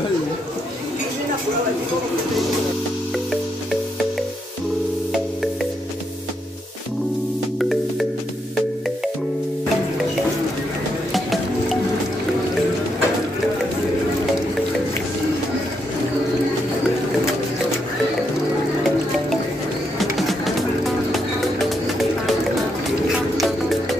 哎。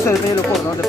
Esto depende del juego, ¿no?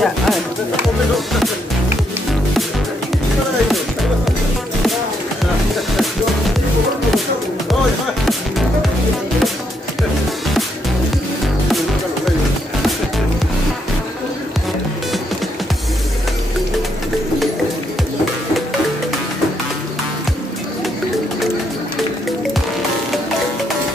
Ya, ah,